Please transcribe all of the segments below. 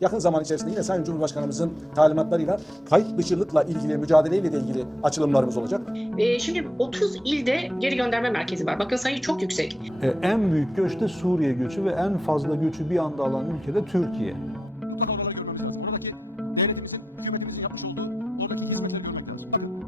Yakın zaman içerisinde yine Sayın Cumhurbaşkanımızın talimatlarıyla kayıt dışılıkla ilgili mücadeleyle de ilgili açılımlarımız olacak. Ee, şimdi 30 ilde geri gönderme merkezi var. Bakın sayı çok yüksek. E, en büyük göç de Suriye göçü ve en fazla göçü bir anda alan ülke de Türkiye. Mutlaka oraları görmemiz lazım. Oradaki devletimizin, hükümetimizin yapmış olduğu oradaki hizmetleri görmek lazım. Bakın.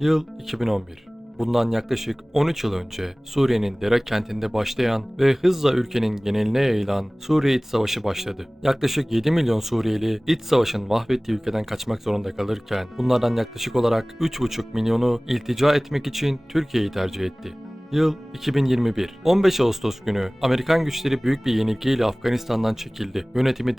Yıl 2011. Bundan yaklaşık 13 yıl önce Suriye'nin Derak kentinde başlayan ve hızla ülkenin geneline yayılan Suriye İç Savaşı başladı. Yaklaşık 7 milyon Suriyeli iç savaşın mahvettiği ülkeden kaçmak zorunda kalırken bunlardan yaklaşık olarak 3,5 milyonu iltica etmek için Türkiye'yi tercih etti. Yıl 2021. 15 Ağustos günü Amerikan güçleri büyük bir yenilgiyle Afganistan'dan çekildi. Yönetimi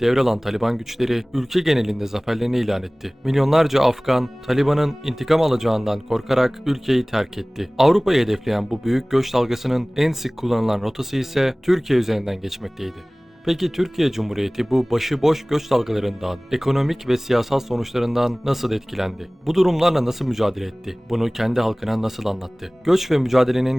devralan Taliban güçleri ülke genelinde zaferlerini ilan etti. Milyonlarca Afgan, Taliban'ın intikam alacağından korkarak ülkeyi terk etti. Avrupa'yı hedefleyen bu büyük göç dalgasının en sık kullanılan rotası ise Türkiye üzerinden geçmekteydi. Peki Türkiye Cumhuriyeti bu başıboş göç dalgalarından, ekonomik ve siyasal sonuçlarından nasıl etkilendi? Bu durumlarla nasıl mücadele etti? Bunu kendi halkına nasıl anlattı? Göç ve mücadelenin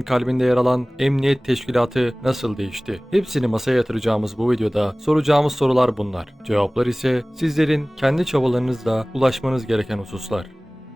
kalbinde yer alan Emniyet Teşkilatı nasıl değişti? Hepsini masaya yatıracağımız bu videoda soracağımız sorular bunlar. Cevaplar ise sizlerin kendi çabalarınızla ulaşmanız gereken hususlar.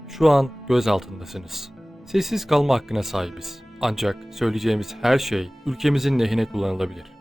Şu an göz altındasınız. Sessiz kalma hakkına sahibiz. Ancak söyleyeceğimiz her şey ülkemizin lehine kullanılabilir.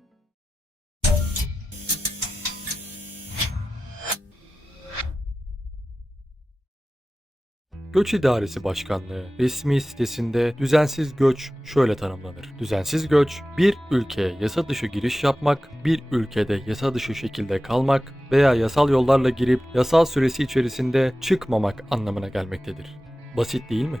Göç İdaresi Başkanlığı resmi sitesinde düzensiz göç şöyle tanımlanır. Düzensiz göç, bir ülkeye yasa dışı giriş yapmak, bir ülkede yasa dışı şekilde kalmak veya yasal yollarla girip yasal süresi içerisinde çıkmamak anlamına gelmektedir. Basit değil mi?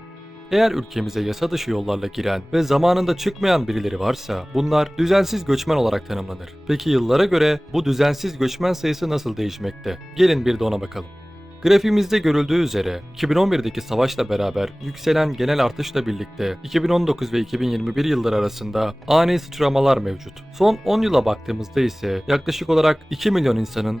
Eğer ülkemize yasa dışı yollarla giren ve zamanında çıkmayan birileri varsa bunlar düzensiz göçmen olarak tanımlanır. Peki yıllara göre bu düzensiz göçmen sayısı nasıl değişmekte? Gelin bir de ona bakalım. Grafiğimizde görüldüğü üzere 2011'deki savaşla beraber yükselen genel artışla birlikte 2019 ve 2021 yılları arasında ani sıçramalar mevcut. Son 10 yıla baktığımızda ise yaklaşık olarak 2 milyon insanın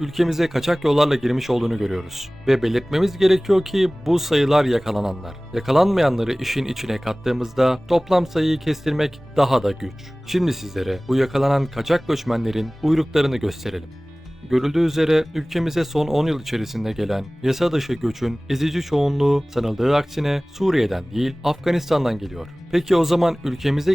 ülkemize kaçak yollarla girmiş olduğunu görüyoruz. Ve belirtmemiz gerekiyor ki bu sayılar yakalananlar. Yakalanmayanları işin içine kattığımızda toplam sayıyı kestirmek daha da güç. Şimdi sizlere bu yakalanan kaçak göçmenlerin uyruklarını gösterelim. Görüldüğü üzere ülkemize son 10 yıl içerisinde gelen yasa dışı göçün ezici çoğunluğu sanıldığı aksine Suriye'den değil Afganistan'dan geliyor. Peki o zaman ülkemize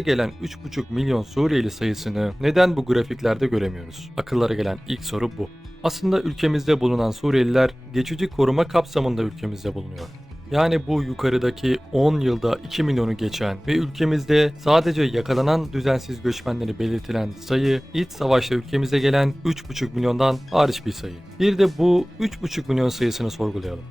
gelen 3,5 milyon Suriyeli sayısını neden bu grafiklerde göremiyoruz? Akıllara gelen ilk soru bu. Aslında ülkemizde bulunan Suriyeliler geçici koruma kapsamında ülkemizde bulunuyor. Yani bu yukarıdaki 10 yılda 2 milyonu geçen ve ülkemizde sadece yakalanan düzensiz göçmenleri belirtilen sayı iç savaşta ülkemize gelen 3,5 milyondan hariç bir sayı. Bir de bu 3,5 milyon sayısını sorgulayalım.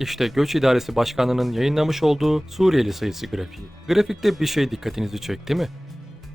İşte Göç İdaresi Başkanlığı'nın yayınlamış olduğu Suriyeli sayısı grafiği. Grafikte bir şey dikkatinizi çekti mi?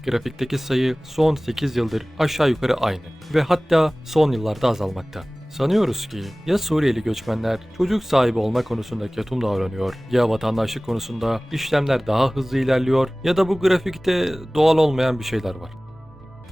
Grafikteki sayı son 8 yıldır aşağı yukarı aynı ve hatta son yıllarda azalmakta. Sanıyoruz ki ya Suriyeli göçmenler çocuk sahibi olma konusunda ketum davranıyor ya vatandaşlık konusunda işlemler daha hızlı ilerliyor ya da bu grafikte doğal olmayan bir şeyler var.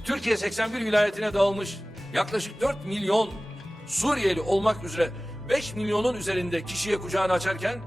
Türkiye 81 vilayetine dağılmış yaklaşık 4 milyon Suriyeli olmak üzere 5 milyonun üzerinde kişiye kucağını açarken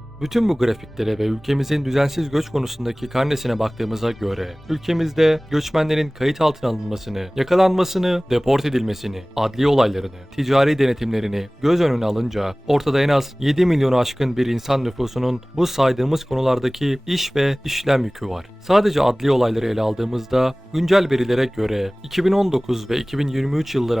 Bütün bu grafiklere ve ülkemizin düzensiz göç konusundaki karnesine baktığımıza göre ülkemizde göçmenlerin kayıt altına alınmasını, yakalanmasını, deport edilmesini, adli olaylarını, ticari denetimlerini göz önüne alınca ortada en az 7 milyonu aşkın bir insan nüfusunun bu saydığımız konulardaki iş ve işlem yükü var. Sadece adli olayları ele aldığımızda güncel verilere göre 2019 ve 2023 yılları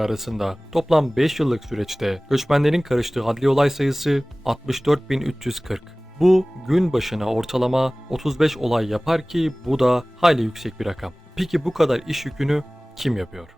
arasında toplam 5 yıllık süreçte göçmenlerin karıştığı adli olay sayısı 64.340. Bu gün başına ortalama 35 olay yapar ki bu da hayli yüksek bir rakam. Peki bu kadar iş yükünü kim yapıyor?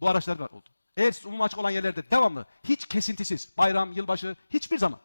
bu araçlar var oldu. Eğer umuma açık olan yerlerde devamlı, hiç kesintisiz, bayram, yılbaşı, hiçbir zaman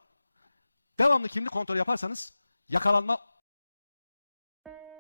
devamlı kimlik kontrolü yaparsanız yakalanma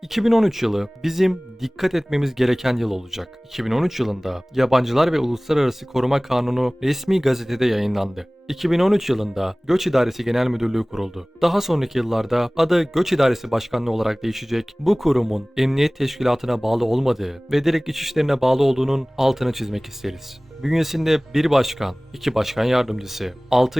2013 yılı bizim dikkat etmemiz gereken yıl olacak. 2013 yılında Yabancılar ve Uluslararası Koruma Kanunu resmi gazetede yayınlandı. 2013 yılında Göç İdaresi Genel Müdürlüğü kuruldu. Daha sonraki yıllarda adı Göç İdaresi Başkanlığı olarak değişecek. Bu kurumun emniyet teşkilatına bağlı olmadığı ve direkt iç işlerine bağlı olduğunun altını çizmek isteriz. Bünyesinde bir başkan, iki başkan yardımcısı, 6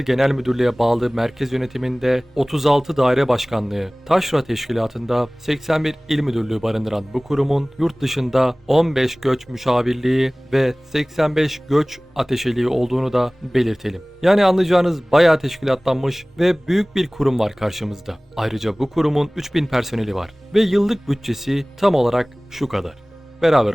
genel müdürlüğe bağlı merkez yönetiminde 36 daire başkanlığı, taşra teşkilatında 81 il müdürlüğü barındıran bu kurumun yurt dışında 15 göç müşavirliği ve 85 göç ateşeliği olduğunu da belirtelim. Yani anlayacağınız bayağı teşkilatlanmış ve büyük bir kurum var karşımızda. Ayrıca bu kurumun 3000 personeli var ve yıllık bütçesi tam olarak şu kadar. Beraber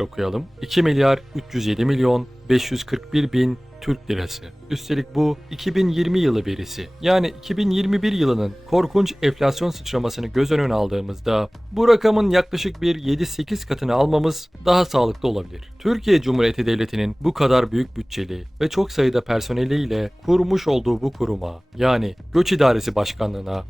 okuyalım. 2 milyar 307 milyon 541 bin Türk lirası. Üstelik bu 2020 yılı verisi. Yani 2021 yılının korkunç enflasyon sıçramasını göz önüne aldığımızda bu rakamın yaklaşık bir 7-8 katını almamız daha sağlıklı olabilir. Türkiye Cumhuriyeti Devleti'nin bu kadar büyük bütçeli ve çok sayıda personeliyle kurmuş olduğu bu kuruma yani Göç İdaresi Başkanlığı'na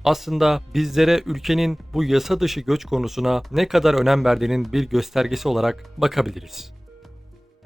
aslında bizlere ülkenin bu yasa dışı göç konusuna ne kadar önem verdiğinin bir göstergesi olarak bakabiliriz.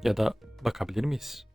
Ya da bakabilir miyiz?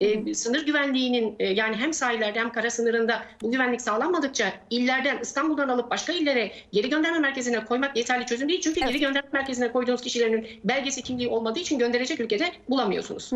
E, sınır güvenliğinin e, yani hem sahillerde hem kara sınırında bu güvenlik sağlanmadıkça illerden İstanbul'dan alıp başka illere geri gönderme merkezine koymak yeterli çözüm değil. Çünkü Evet. geri gönderme merkezine koyduğunuz kişilerin belgesi kimliği olmadığı için gönderecek ülkede bulamıyorsunuz.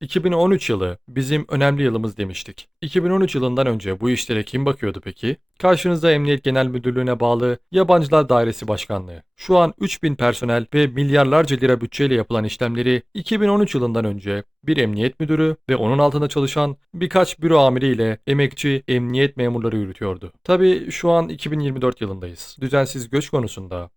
2013 yılı bizim önemli yılımız demiştik. 2013 yılından önce bu işlere kim bakıyordu peki? Karşınızda Emniyet Genel Müdürlüğü'ne bağlı Yabancılar Dairesi Başkanlığı. Şu an 3000 personel ve milyarlarca lira bütçeyle yapılan işlemleri 2013 yılından önce bir emniyet müdürü ve onun altında çalışan birkaç büro amiriyle emekçi emniyet memurları yürütüyordu. Tabii şu an 2024 yılındayız. Düzensiz göç konusunda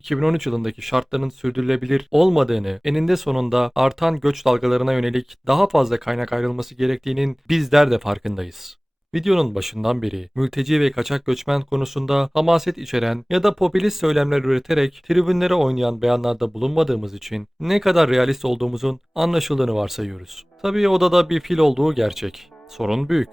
2013 yılındaki şartların sürdürülebilir olmadığını, eninde sonunda artan göç dalgalarına yönelik daha fazla kaynak ayrılması gerektiğinin bizler de farkındayız. Videonun başından beri mülteci ve kaçak göçmen konusunda hamaset içeren ya da popülist söylemler üreterek tribünlere oynayan beyanlarda bulunmadığımız için ne kadar realist olduğumuzun anlaşıldığını varsayıyoruz. Tabii odada bir fil olduğu gerçek. Sorun büyük.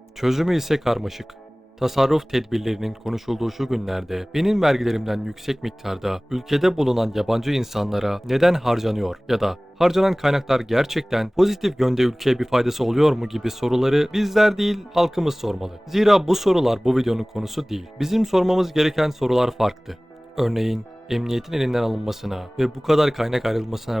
Çözümü ise karmaşık. Tasarruf tedbirlerinin konuşulduğu şu günlerde benim vergilerimden yüksek miktarda ülkede bulunan yabancı insanlara neden harcanıyor ya da harcanan kaynaklar gerçekten pozitif yönde ülkeye bir faydası oluyor mu gibi soruları bizler değil halkımız sormalı. Zira bu sorular bu videonun konusu değil. Bizim sormamız gereken sorular farklı. Örneğin emniyetin elinden alınmasına ve bu kadar kaynak ayrılmasına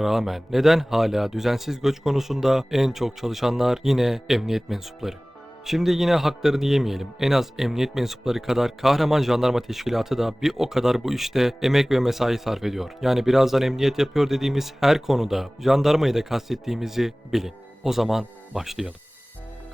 rağmen neden hala düzensiz göç konusunda en çok çalışanlar yine emniyet mensupları? Şimdi yine haklarını yemeyelim. En az emniyet mensupları kadar kahraman jandarma teşkilatı da bir o kadar bu işte emek ve mesai sarf ediyor. Yani birazdan emniyet yapıyor dediğimiz her konuda jandarmayı da kastettiğimizi bilin. O zaman başlayalım.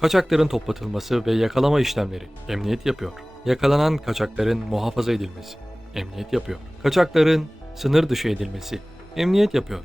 Kaçakların toplatılması ve yakalama işlemleri emniyet yapıyor. Yakalanan kaçakların muhafaza edilmesi emniyet yapıyor. Kaçakların sınır dışı edilmesi emniyet yapıyor.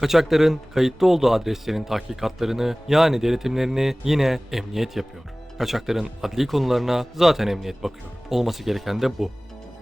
Kaçakların kayıtlı olduğu adreslerin tahkikatlarını yani denetimlerini yine emniyet yapıyor. Kaçakların adli konularına zaten emniyet bakıyor. Olması gereken de bu.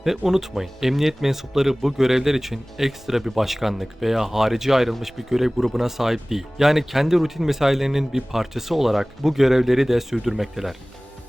Ve unutmayın, emniyet mensupları bu görevler için ekstra bir başkanlık veya harici ayrılmış bir görev grubuna sahip değil. Yani kendi rutin mesailerinin bir parçası olarak bu görevleri de sürdürmekteler.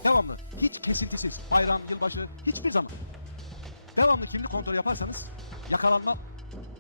Devamlı, hiç kesintisiz, bayram, yılbaşı, hiçbir zaman. Devamlı kimlik kontrolü yaparsanız yakalanma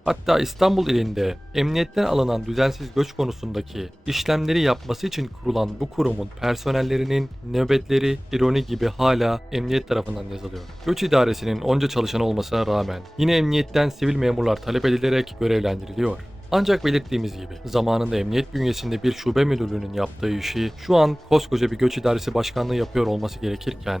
Hatta İstanbul ilinde emniyetten alınan düzensiz göç konusundaki işlemleri yapması için kurulan bu kurumun personellerinin nöbetleri ironi gibi hala emniyet tarafından yazılıyor. Göç idaresinin onca çalışan olmasına rağmen yine emniyetten sivil memurlar talep edilerek görevlendiriliyor. Ancak belirttiğimiz gibi zamanında emniyet bünyesinde bir şube müdürlüğünün yaptığı işi şu an koskoca bir göç idaresi başkanlığı yapıyor olması gerekirken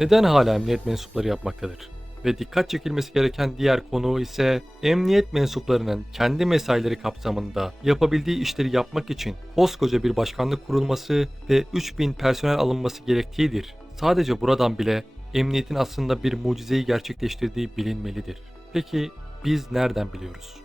neden hala emniyet mensupları yapmaktadır? Ve dikkat çekilmesi gereken diğer konu ise emniyet mensuplarının kendi mesaileri kapsamında yapabildiği işleri yapmak için koskoca bir başkanlık kurulması ve 3000 personel alınması gerektiğidir. Sadece buradan bile emniyetin aslında bir mucizeyi gerçekleştirdiği bilinmelidir. Peki biz nereden biliyoruz?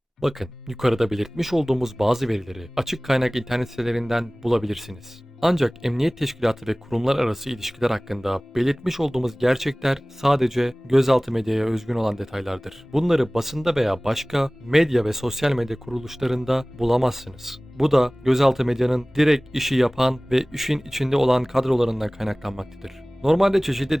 Bakın, yukarıda belirtmiş olduğumuz bazı verileri açık kaynak internet sitelerinden bulabilirsiniz. Ancak emniyet teşkilatı ve kurumlar arası ilişkiler hakkında belirtmiş olduğumuz gerçekler sadece gözaltı medyaya özgün olan detaylardır. Bunları basında veya başka medya ve sosyal medya kuruluşlarında bulamazsınız. Bu da gözaltı medyanın direkt işi yapan ve işin içinde olan kadrolarından kaynaklanmaktadır. Normalde çeşitli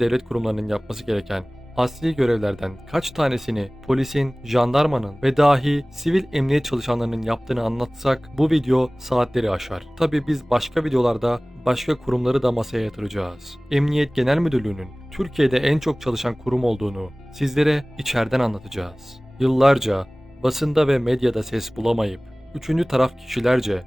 devlet kurumlarının yapması gereken asli görevlerden kaç tanesini polisin, jandarmanın ve dahi sivil emniyet çalışanlarının yaptığını anlatsak bu video saatleri aşar. Tabi biz başka videolarda başka kurumları da masaya yatıracağız. Emniyet Genel Müdürlüğü'nün Türkiye'de en çok çalışan kurum olduğunu sizlere içeriden anlatacağız. Yıllarca basında ve medyada ses bulamayıp üçüncü taraf kişilerce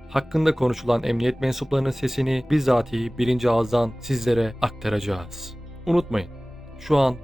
hakkında konuşulan emniyet mensuplarının sesini bizatihi birinci ağızdan sizlere aktaracağız. Unutmayın, şu an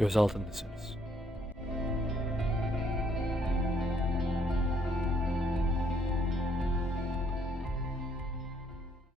gözaltındasınız.